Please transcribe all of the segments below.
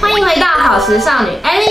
欢迎回到好时少女艾莉。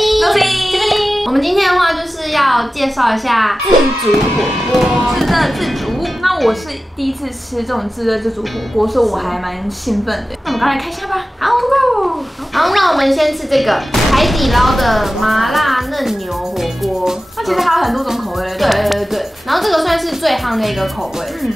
我们今天的话就是要介绍一下自煮火锅。自热自煮。那我是第一次吃这种自热自煮火锅，所以我还蛮兴奋的。那我们刚来看一下吧。好，Go！好，那我们先吃这个海底捞的麻辣嫩牛火锅。那其实还有很多种口味的。对对对对，然后这个算是最夯的一个口味。嗯。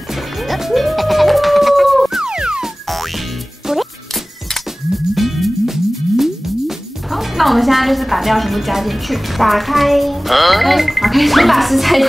那我们现在就是把料全部加进去。打开，哎，打开先把食材，每个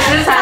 食材。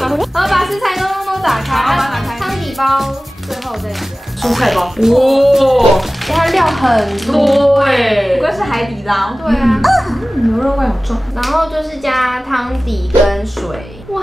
然后把食材通通都打开，好把它打开汤底包最后再加。蔬菜包。哇，它料很多，哎，不愧是海底捞。对啊。嗯，牛肉味好重。然后就是加汤底跟水。哇，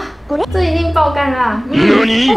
这一定爆干啦！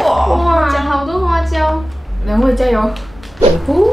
哇，哇，好多花椒。两位加油。呼。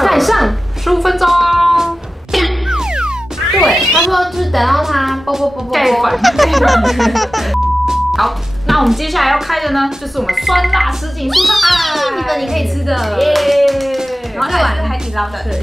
盖上。十五分钟。对，他说就是等到它啵啵啵啵。好，那我们接下来要开的呢，就是我们酸辣什锦蔬菜，一个你可以吃的。耶。然后这碗是海底捞的。对。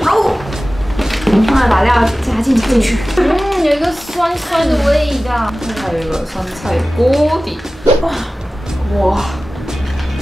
好，那把料加进去。嗯，有一个酸酸的味道。还有一个酸菜锅底。哇哇，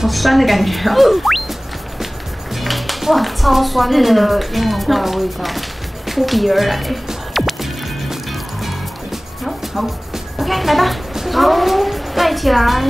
好酸的感觉哦。哇，超酸的腌黄瓜的味道。扑鼻而来。好，好，OK，来吧。好，盖起来。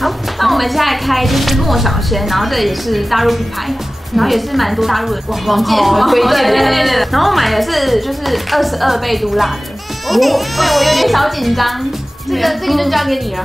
好，那我们现在开就是莫小仙，然后这也是大陆品牌，然后也是蛮多大陆的网网界红推荐对对对对。然后我买的是就是二十二倍度辣的，哦，对我有点小紧张。这个这个就交给你了。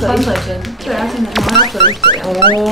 喷水先，对要，先然后要水一水啊。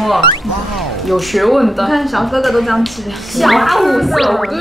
哇，有学问的。看小哥哥都这样吃，小哥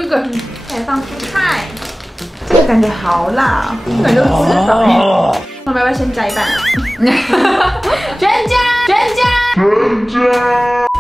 哥，开始放蔬菜。这个感觉好辣，这感觉就是脂肪。那我们要不要先加一半？全家，全家。有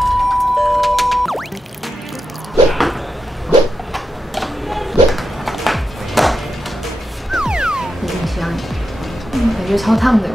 觉超烫的。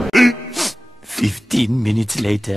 Fifteen minutes later.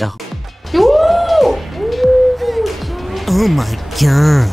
哟，Oh my god.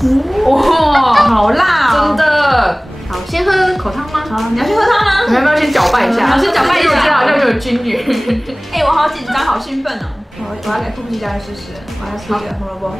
哇，好辣哦！真的。好，先喝口汤吗？好，你要去喝汤吗？你要不要先搅拌一下？好先搅拌一下因为我觉得好像没有均匀。哎，我好紧张，好兴奋哦！我我要给兔皮家来试试，我要吃一个红萝卜。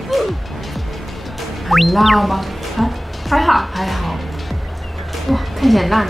很辣吗？啊，还好，还好。哇，看起来很烂。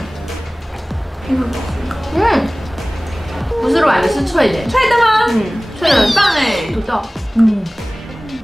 嗯，不是软的，是脆的。脆的吗？嗯，脆的很棒哎土！豆。嗯，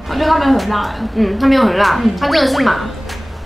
我觉得它没有很辣哎。嗯，它没有很辣，嗯它真的是麻，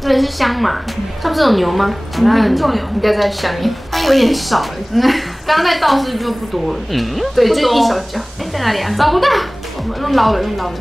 真的是香麻。它不是有牛吗？它很重油。应该再香一点。它有点少哎。刚刚在道士就不多了。嗯对，就一小角。哎，在哪里啊？找不到，我们用捞的，用捞的。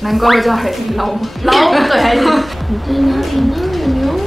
难怪会叫海底捞嘛。捞对海底？你在哪里呢？牛牛？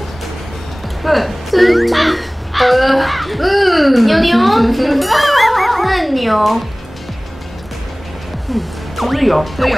对，是呃，嗯，牛牛，嫩牛，都是有。都有。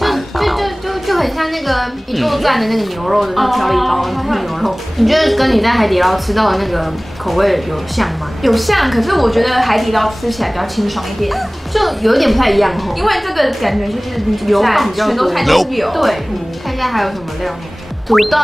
嗯就就就就很像那个一座站的那个牛肉的那个调理包哦那个牛肉。你觉得跟你在海底捞吃到的那个口味有像吗？有像，可是我觉得海底捞吃起来比较清爽一点，就有一点不太一样哦。因为这个感觉就是你油在放比较多全都太多油。对，看一下还有什么料呢？土豆、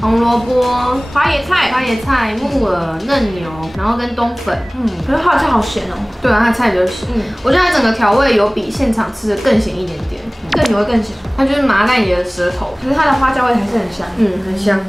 红萝卜、花椰菜，花椰菜、木耳、嫩牛，然后跟冬粉。嗯，可是花椰菜好咸哦。对啊，它的菜比较咸。嗯，我觉得它整个调味有比现场吃的更咸一点点，更牛会更咸，它就是麻在你的舌头。可是它的花椒味还是很香。嗯，很香。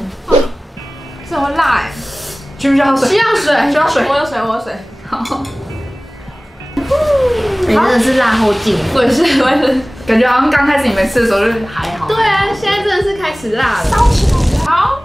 这么辣哎！需不需要水？需要水，需要水。我有水，我有水。好，你真的是辣后劲。我也是，我也是。感觉好像刚开始你们吃的时候就是还好。对啊，现在真的是开始辣了。好，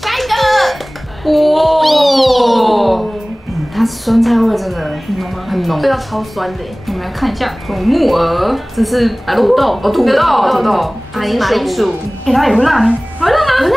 下一个。哇，嗯，它酸菜味真的很浓吗？很浓味。道超酸的耶。我们来看一下，有木耳，这是啊，土豆，哦，土豆，土豆。马铃薯。哎，它也会辣呢。好辣吗？会辣吗？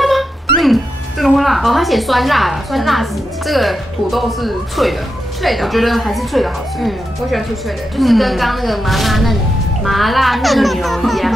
嗯，这个会辣。哦，它写酸辣了，酸辣是。这个土豆是脆的，脆的，我觉得还是脆的好吃。嗯，我喜欢吃脆的，就就是跟刚刚那个麻辣嫩麻辣嫩牛一样。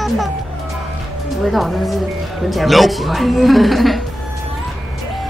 味道我真的是闻起来不太喜欢。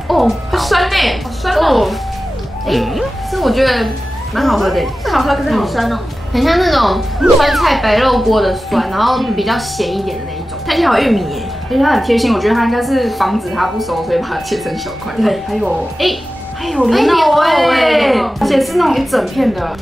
哦，很酸呢，好酸哦哦，，哎，是我觉得蛮好喝的，是好喝，可是好酸哦。很像那种酸菜白肉锅的酸，然后比较咸一点的那一种。它好玉米耶，而且它很贴心，我觉得它应该是防止它不熟，所以把它切成小块。对还有哎，还有莲藕哎哎有，而且是那种一整片的。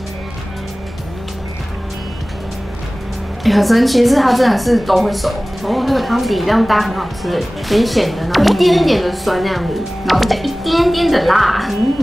哎很神奇，是它真的是都会熟，哦，那个汤底这样搭很好吃，咸咸的，然后一点点的酸那样子。然后再加一点点的辣。嗯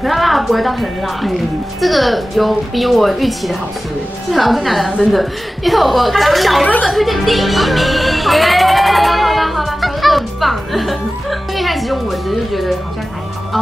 可是它辣不会到很辣，嗯，这个有比我预期的好吃，是好真的假的？真的，因为我它是小哥哥推荐第一名。好啦好啦好啦，小哥哥很棒。因为一开始用闻的就觉得好像还好。哦，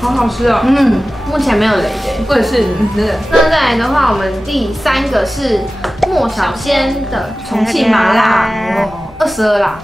好好吃哦。嗯，目前没有雷的。我也是，真的。那再来的话，我们第三个是莫小仙的重庆麻辣，哦，二十二辣。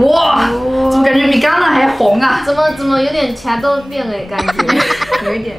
哇，怎么感觉比刚刚的还红啊？怎么怎么有点掐豆变的感觉？有一点。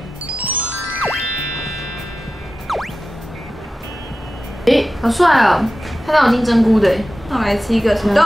诶，好帅哦！看到我金针菇的，那我来吃一个土豆，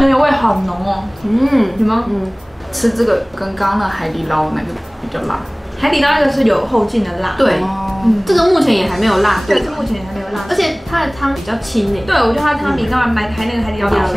看它的牛油味好浓哦。嗯，有吗？嗯，吃这个跟刚刚的海底捞那个比较辣。海底捞那个是有后劲的辣。对，哦，这个目前也还没有辣度对，，这目前也还没有辣。而且它的汤比较清诶，对，我觉得它汤比刚刚买台那个海底捞要香。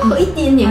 喝一点点，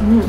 嗯，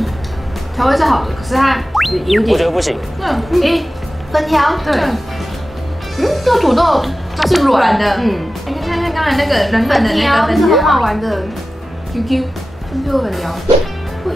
调味是好的，可是它有有点，我觉得不行。嗯，诶，粉条，对，嗯，这个土豆它是软软的。嗯，你看看看刚才那个软粉的那个是很好玩的，Q Q Q Q 粉条，会，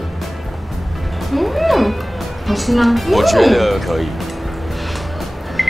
嗯，好吃吗？我觉得可以。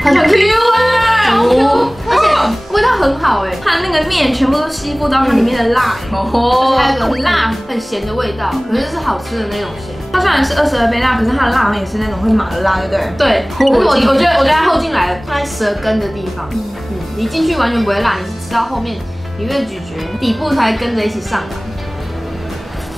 很 Q 啊，哦而且味道很好哎，它那个面全部都吸附到它里面的辣，哦。还有一个很辣很咸的味道，可是是好吃的那种咸。它虽然是二十二倍辣，可是它的辣好像也是那种会麻的辣，对不对？对，可是我我觉得我觉得它后劲来了，它在舌根的地方，嗯嗯，你进去完全不会辣，你是吃到后面，你越咀嚼，底部才跟着一起上来。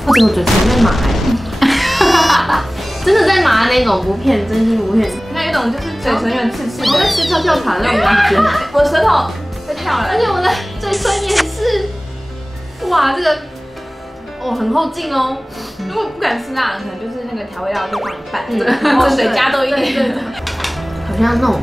我整个嘴唇在麻哎，真的在麻那种，不骗，真心不骗。那有一种就是嘴唇有点刺刺我在，吃跳跳糖那种感觉，我舌头在跳了而。且我的嘴唇也是，哇，这个哦很后劲哦。如果不敢吃辣的，可能就是那个调味料就放一半，嗯然后水加多一点。好像那种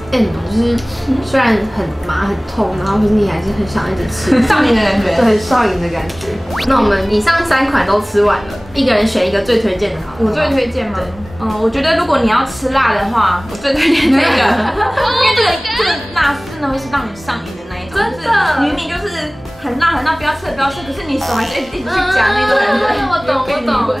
N 就是虽然很麻很痛，然后可是你还是很想一直吃。上瘾的感觉。对，上瘾的感觉。那我们以上三款都吃完了，一个人选一个最推荐的好。我最推荐吗？嗯，我觉得如果你要吃辣的话，我最推荐这个，因为这个这个辣真的会是让你上瘾的那一种，真的就是明明就是很辣很辣，不要吃了不要吃，可是你手还是一直一直去夹那个感觉。嗯我懂，我懂。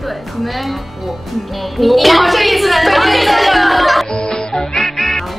对，你们我我我好像一直在推荐这个。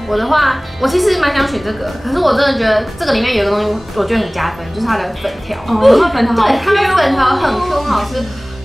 我的话，我其实蛮想选这个，可是我真的觉得这个里面有一个东西，我觉得很加分，就是它的粉条。哦，它粉条好对，它的粉条很 Q 很好吃。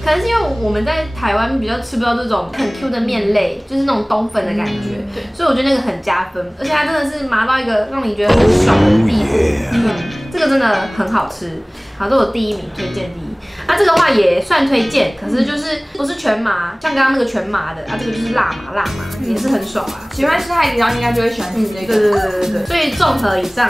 可能是因为我们在台湾比较吃不到这种很 Q 的面类，就是那种冬粉的感觉，所以我觉得那个很加分，而且它真的是麻到一个让你觉得很爽的地步。嗯，这个真的很好吃，好，这是我第一名推荐第一。那、这个话也算推荐，可是就是不是全麻，像刚刚那个全麻的啊，这个就是辣麻辣麻，也是很爽啊。喜欢吃海底捞应该就会喜欢吃这对个。对对对对，所以综合以上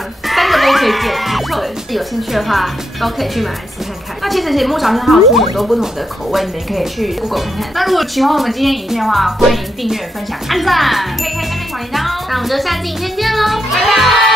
三个都推荐，不错。有兴趣的话都可以去买来吃看看。那其实节目小生还有出很多不同的口味，你们也可以去 Google 看看。那如果喜欢我们今天影片的话，欢迎订阅、分享、按赞。可以开下面小铃铛哦。那我们就下期影片见喽，拜拜。